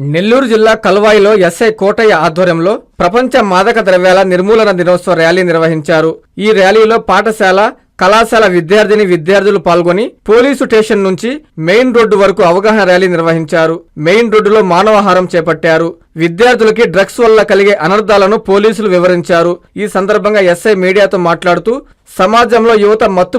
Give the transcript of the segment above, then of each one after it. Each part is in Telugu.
నెల్లూరు జిల్లా కల్వాయిలో ఎస్ఐ కోటయ్య ఆధ్వర్యంలో ప్రపంచ మాదక ద్రవ్యాల నిర్మూలన దినోత్సవ ర్యాలీ నిర్వహించారు. ఈ ర్యాలీలో పాఠశాల కళాశాల విద్యార్థిని విద్యార్థులు పాల్గొని పోలీసు స్టేషన్ నుంచి మెయిన్ రోడ్డు వరకు అవగాహన ర్యాలీ నిర్వహించారు. మెయిన్ రోడ్డులో మానవహారం చేపట్టారు. విద్యార్థులకి డ్రగ్స్ వల్ల కలిగే అనర్థాలను పోలీసులు వివరించారు. ఈ సందర్భంగా ఎస్ఐ మీడియాతో మాట్లాడుతూ సమాజంలో యువత మత్తు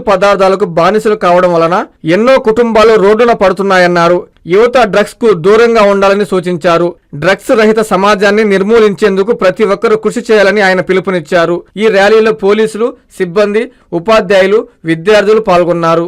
పదార్థాలకు బానిసలు కావడం వలన ఎన్నో కుటుంబాలు రోడ్డున పడుతున్నాయన్నారు. యువత డ్రగ్స్కు దూరంగా ఉండాలని సూచించారు. డ్రగ్స్ రహిత సమాజాన్ని నిర్మూలించేందుకు ప్రతి ఒక్కరూ కృషి చేయాలని ఆయన పిలుపునిచ్చారు. ఈ ర్యాలీలో పోలీసులు సిబ్బంది ఉపాధ్యాయులు విద్యార్థులు పాల్గొన్నారు.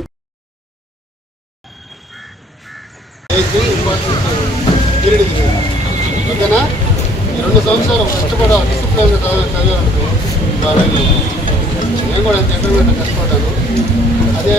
రెండు సంవత్సరాలు కష్టపడ డిసిప్లిన్ నేను కూడా ఎంత కష్టపడ్డాను. అదే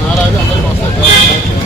నారాజు అందరికీ వస్తారు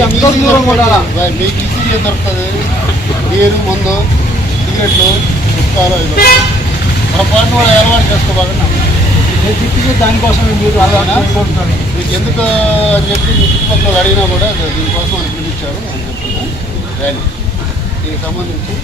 ఎంతో ఉండాలా దొరుకుతుంది. మీకు ఈజీగా దొరుకుతుంది నీరు మందు సిగరెట్లు కుక్కలు ఇవి. మన పాటు వాళ్ళు అలవాటు చేసుకోవాలన్నా నేను తిప్పించే దానికోసం మీరు మీకు ఎందుకు అని చెప్పి మీ చుట్టుపక్కల అడిగినా కూడా దీనికోసం అని పిలిపించారు. అని చెప్తున్నా. ర్యాలీ దీనికి సంబంధించి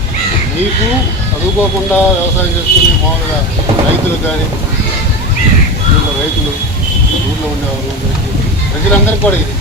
మీకు చదువుకోకుండా వ్యవసాయం చేసుకుని మామూలుగా రైతులు కానీ ఊళ్ళో రైతులు ఊళ్ళో ఉండేవారు ప్రజలందరికీ కూడా ఇది.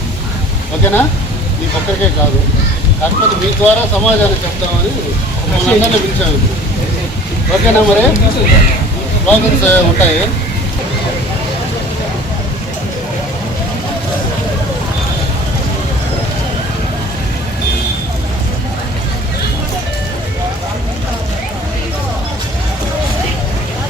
ఓకేనా? మీ ఒక్కరికే కాదు. కాకపోతే మీ ద్వారా సమాజానికి చెప్తామని మనందరినీ పిలిచాము ఓకేనా మరి? ప్రాబ్లమ్స్ ఉంటాయి.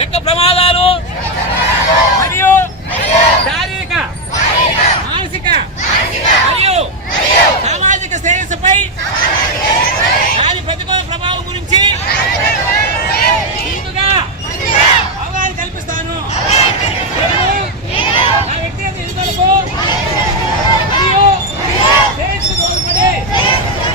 యొక్క ప్రమాదాలు?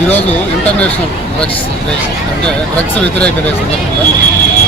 ఈరోజు ఇంటర్నేషనల్ డ్రగ్స్ డే అంటే డ్రగ్స్ వ్యతిరేక డే సందర్భంగా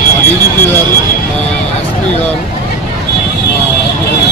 మా డీజీపీ గారు మా ఎస్పీ గారు మా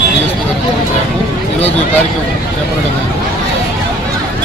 డిఎస్పీ గారు ఈరోజు ఈ కార్యక్రమం చేపట్టడం జరిగింది.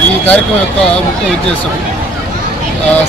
ఈ కార్యక్రమం యొక్క ముఖ్య ఉద్దేశం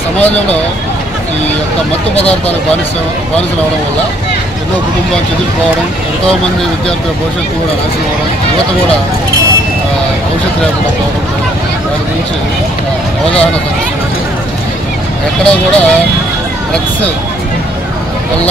సమాజంలో ఈ యొక్క మత్తు పదార్థాలు బానిస బానిసలు అవడం వల్ల ఎన్నో కుటుంబాలు చెదిరిపోవడం ఎంతోమంది విద్యార్థుల భవిష్యత్తు కూడా నాశనం అవ్వడం యువత కూడా భవిష్యత్తు లేకుండా పోవడం దాని గురించి అవగాహన కల్పిస్తుంది ఎక్కడా కూడా డ్రగ్స్ వల్ల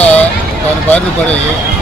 దాని బారిన పడి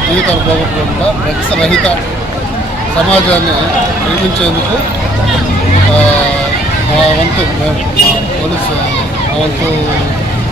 జీవితాలు పోగొట్టకుండా డ్రగ్స్ రహిత సమాజాన్ని నిర్మించేందుకు మా వంతు మేము పోలీసు మా వంతు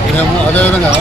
మేము అదేవిధంగా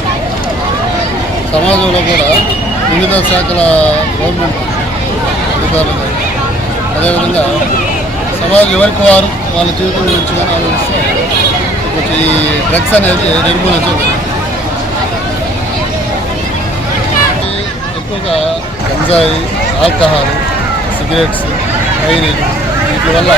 సమాజంలో కూడా వివిధ శాఖల గవర్నమెంట్ అధికారులు. అదేవిధంగా సమాజం ఎవరికి వారు వాళ్ళ జీవితం గురించి కానీ ఆలోచిస్తే కొంచెం ఈ డ్రగ్స్ అనేది నిర్మూలించదు ఎక్కువగా గంజాయి ఆల్కహాల్ సిగరెట్స్ వైరీలు వీటి వల్ల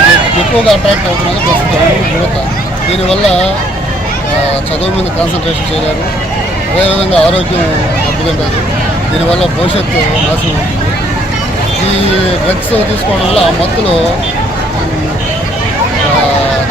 ఇది ఎక్కువగా అట్రాక్ట్ అవుతున్నది ప్రస్తుతం యువత. దీనివల్ల చదువు మీద కాన్సన్ట్రేషన్ చేయలేరు. అదేవిధంగా ఆరోగ్యం దెబ్బతింటారు దీనివల్ల భవిష్యత్తు నాశనం అవుతుంది. ఈ డ్రగ్స్ తీసుకోవడం వల్ల ఆ మత్తులో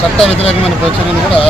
చట్ట వ్యతిరేకమైన ప్రచర్యలు కూడా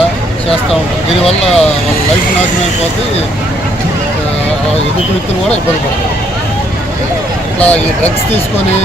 చేస్తూ ఉంటారు. దీనివల్ల వాళ్ళ లైఫ్ నాశనం అయిపోతే ఎదుటి వ్యక్తులు కూడా ఇబ్బంది పడతారు. ఇట్లా ఈ డ్రగ్స్ తీసుకొని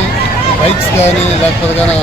బైక్స్ కానీ లేకపోతే కానీ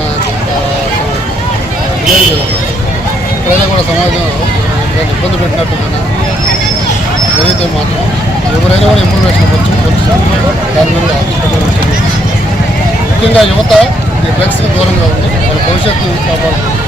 ఎక్కడైనా కూడా సమాజం ఇబ్బంది పెట్టినట్టు కానీ జరిగితే మాత్రం ఎవరైనా కూడా ఇన్ఫర్మేషన్ ఇవ్వచ్చు దాని మీద ముఖ్యంగా యువత ఈ డ్రగ్స్కి దూరంగా ఉంది. మన భవిష్యత్తు కాపాడుతుంది.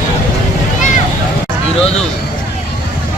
ఈరోజు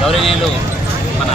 గౌరవనీయులు మన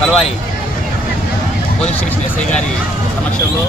కలవాయి పోలీస్ స్టేషన్ ఎస్ఐ గారి సమక్షంలో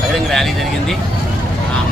బహిరంగ ర్యాలీ జరిగింది.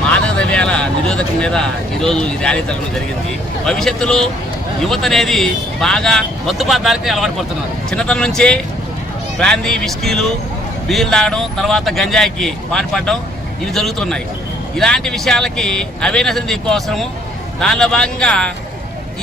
మాదక ద్రవ్యాల నిరోధకం మీద ఈరోజు ఈ ర్యాలీ జరగడం జరిగింది. భవిష్యత్తులో యువత అనేది బాగా మత్తు పదార్థాలకి అలవాటు పడుతున్నారు. చిన్నతనం నుంచే బ్రాందీ విస్కీలు బీర్లు తాగడం తర్వాత గంజాయికి పాల్పడడం ఇవి జరుగుతున్నాయి. ఇలాంటి విషయాలకి అవేర్నెస్ అనేది ఎక్కువ అవసరము. దానిలో భాగంగా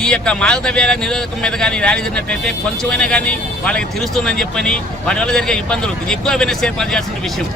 ఈ యొక్క మాదకద్రవ్యాల నిరోధకం మీద కానీ ర్యాలీ జరిగినట్లయితే కొంచెమైనా కానీ వాళ్ళకి తెలుస్తుందని చెప్పని వాటి వల్ల జరిగే ఇబ్బందులు. ఇది ఎక్కువ అవేర్నెస్ ఏర్పాటు చేయాల్సిన విషయం.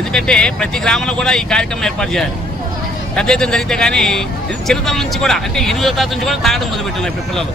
ఎందుకంటే ప్రతి గ్రామంలో కూడా ఈ కార్యక్రమం ఏర్పాటు చేయాలి. పెద్ద ఎత్తున జరిగితే కానీ చిన్నతనం నుంచి కూడా అంటే ఎనిమిదో తరగతి నుంచి కూడా తాగడం మొదలుపెట్టినారు ఇప్పుడు పిల్లలు.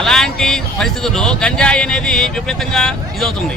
అలాంటి పరిస్థితుల్లో గంజాయి అనేది విపరీతంగా ఇదవుతుంది.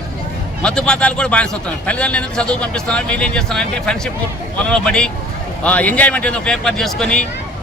మద్దుపాతాలు కూడా బానిసవుతున్నారు తల్లిదండ్రులు ఎందుకు చదువు పంపిస్తున్నారు వీళ్ళు ఏం చేస్తున్నారంటే ఫ్రెండ్షిప్ వలలో పడి ఎంజాయ్మెంట్ ఏదో ఒక ఏర్పాటు చేసుకొని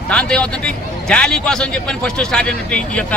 దాంతో ఏమవుతుంటే జాలీ కోసం చెప్పని ఫస్ట్ స్టార్ట్ అయినట్టు ఈ యొక్క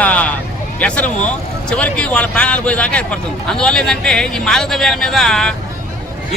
వ్యసనము చివరికి వాళ్ళ ప్రాణాలు పోయేదాకా ఏర్పడుతుంది. అందువల్ల ఏంటంటే ఈ మాదక ద్రవ్యాల మీద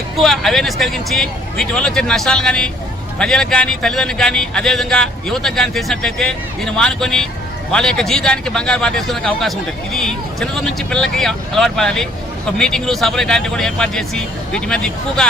ఎక్కువ అవేర్నెస్ కలిగించి వీటి వల్ల వచ్చే నష్టాలు కానీ ప్రజలకు కానీ తల్లిదండ్రులకు కానీ అదేవిధంగా యువతకు కానీ తెలిసినట్లయితే దీన్ని మానుకొని వాళ్ళ యొక్క జీవితానికి బంగారు బాట అవకాశం ఉంటుంది. ఇది చిన్నతనం నుంచి పిల్లలకి అలవాటు పడాలి. ఒక మీటింగ్లు సభలు ఇలాంటివి కూడా ఏర్పాటు చేసి వీటి మీద ఎక్కువగా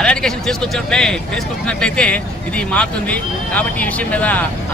అరాడికేషన్ తీసుకొచ్చినట్లే తీసుకొచ్చినట్లయితే ఇది మారుతుంది. కాబట్టి ఈ విషయం మీద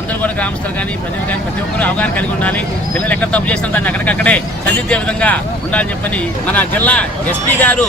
అందరూ కూడా గ్రామస్తులు కానీ ప్రజలు కానీ ప్రతి ఒక్కరు అవగాహన కలిగి ఉండాలి. పిల్లలు ఎక్కడ తప్పు చేసినా దాన్ని అక్కడికక్కడే సరిదిద్దే విధంగా ఉండాలని చెప్పని మన జిల్లా ఎస్పీ గారు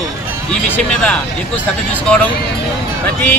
ఈ విషయం మీద ఎక్కువ శ్రద్ధ తీసుకోవడం ప్రతి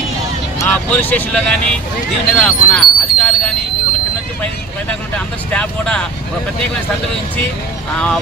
పోలీస్ స్టేషన్లో కానీ దీని మీద మన అధికారులు కానీ మన కింద నుంచి పై పైదాకా ఉంటే అందరి స్టాఫ్ కూడా ఒక ప్రత్యేకమైన శ్రద్ధ వహించి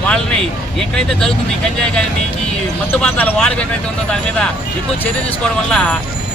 వాళ్ళని ఎక్కడైతే జరుగుతుంది గంజాయి కానీ ఈ మత్తు పాతాల వాడకం ఎక్కడైతే ఉందో దాని మీద ఎక్కువ చర్య తీసుకోవడం వల్ల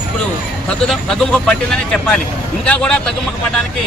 ఇప్పుడు తగ్గు తగ్గుముఖం పట్టిందని చెప్పాలి. ఇంకా కూడా తగ్గుముఖం పడడానికి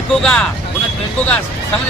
ఎక్కువగా ఉన్నట్టు ఎక్కువగా శ్రమ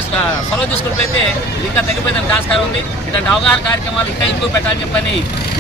సెలవు తీసుకున్నట్లయితే ఇంకా తగ్గిపోయిందని ఆస్కారం ఉంది. ఇట్లాంటి అవగాహన కార్యక్రమాలు ఇంకా ఎక్కువ పెట్టాలని చెప్పని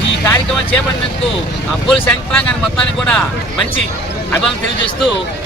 ఈ కార్యక్రమం చేపట్టినందుకు ఆ పోలీస్ యంత్రాంగాన్ని మొత్తాన్ని కూడా మంచి అభిమానం తెలియజేస్తూ